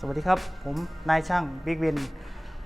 สวัสดีครับ ผมนายช่างบิ๊กวิน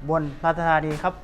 บนราชธานีครับ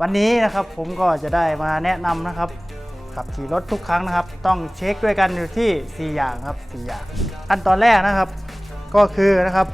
วันนี้นะครับผมก็จะได้มาแนะนำนะครับ ขับขี่รถทุกครั้งนะครับ ต้องเช็คด้วยกันอยู่ที่ 4 อย่างครับ 4 อย่างขั้นตอนแรกนะครับ ก็คือนะครับ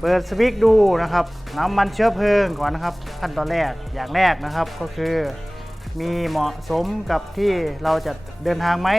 เปิดสวิตช์ดูนะครับน้ำมันเชื้อเพลิงก่อนนะครับขั้นตอนแรกอย่างแรกนะครับก็คือ มีเหมาะสมกับที่เราจะเดินทางไหม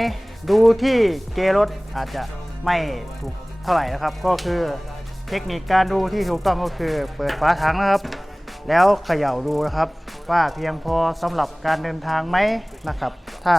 ดูที่เกรถอาจจะไม่ถูกเท่าไหร่นะครับ ก็คือ เทคนิคการดูที่ถูกต้องก็คือเปิดฝาถังนะครับ แล้วเขย่าดูนะครับ ว่าเพียงพอสำหรับการเดินทางไหมนะครับ ถ้า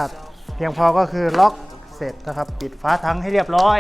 เพียงพอก็คือล็อกเสร็จนะครับ ปิดฝาถังให้เรียบร้อย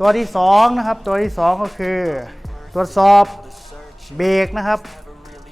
ตัวที่สองนะครับตัวที่สองก็คือ ตรวจสอบเบรกนะครับ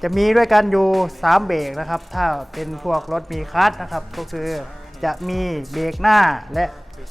จะมีด้วยกันอยู่ 3 เบรกนะครับ ถ้าเป็นพวกรถมีคัสนะครับ ก็คือจะมีเบรกหน้าและ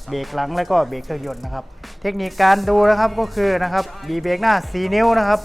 เบรกหลังและก็เบรกเครื่องยนต์นะครับ เทคนิคการดูนะครับก็คือนะครับบีเบรกหน้า 4 นิ้วนะครับ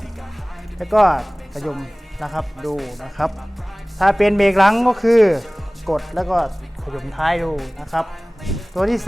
แล้วก็ขยมนะครับดูนะครับ ถ้าเป็นเบรกหลังก็คือกดแล้วก็ขยมท้ายดูนะครับ ตัวที่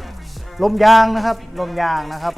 3 ลมยางนะครับลมยางนะครับ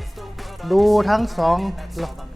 ดูทั้งสอง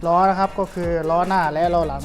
ล้อนะครับก็คือล้อหน้าและล้อหลัง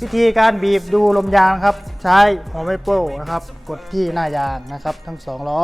วิธีการบีบดูลมยางครับ ใช้หัวไมโป้นะครับ กดที่หน้ายางนะครับ ทั้งสองล้อ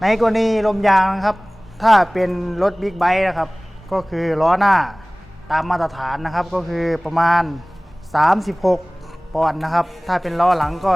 ในกรณีลมยางนะครับ ถ้าเป็นรถบิ๊กไบค์นะครับ ก็คือล้อหน้าตามมาตรฐานนะครับ ก็คือประมาณ 36 ปอนด์นะครับ ถ้าเป็นล้อหลังก็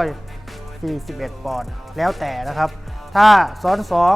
41 ปอนด์แล้วแต่นะครับ ถ้าซ้อนสอง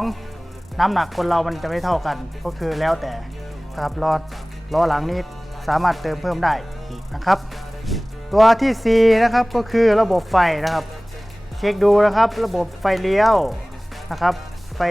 น้ำหนักคนเรามันจะไม่เท่ากัน ก็คือแล้วแต่ครับล้อล้อหลังนี้สามารถเติมเพิ่มได้อีกนะครับ ตัวทีสี่4 นะครับก็คือระบบไฟนะครับ เช็คดูนะครับ ระบบไฟเลี้ยวนะครับ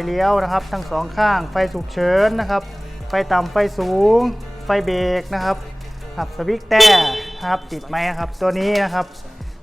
เลี้ยวนะครับ ทั้งสองข้าง ไฟฉุกเฉินนะครับ ไฟต่ำไฟสูง ไฟเบรกนะครับครับสวิตช์แต่นะครับติดไหมครับตัวนี้นะครับ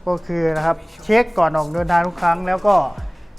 ก็คือนะครับเช็คก่อนออกเดินทางทุกครั้งแล้วก็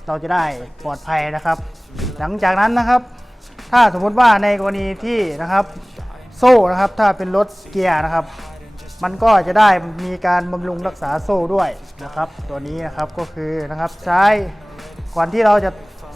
เราจะได้ปลอดภัยนะครับ หลังจากนั้นนะครับ ถ้าสมมุติว่าในกรณีที่นะครับโซ่นะครับถ้าเป็นรถเกียร์นะครับ มันก็จะได้มีการบำรุงรักษาโซ่ด้วยนะครับ ตัวนี้นะครับก็คือนะครับใช้ก่อนที่เราจะ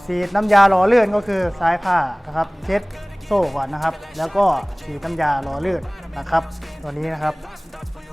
สีดน้ำยาหล่อเลื่นก็คือสายผ้านะครับ เช็ดโซ่ก่อนนะครับ แล้วก็สีดน้ำยาหล่อเลื่นนะครับ ตัวนี้นะครับ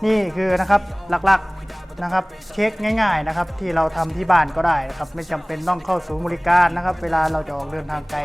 นี่คือนะครับหลักๆนะครับ เช็คง่าย ๆนะครับ ที่เราทำที่บ้านก็ได้นะครับ ไม่จำเป็นต้องเข้าศูนย์บริการนะครับ เวลาเราจะออกเดินทางไกล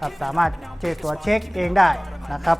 ครับสามารถเช็คตัวเช็คเองได้นะครับ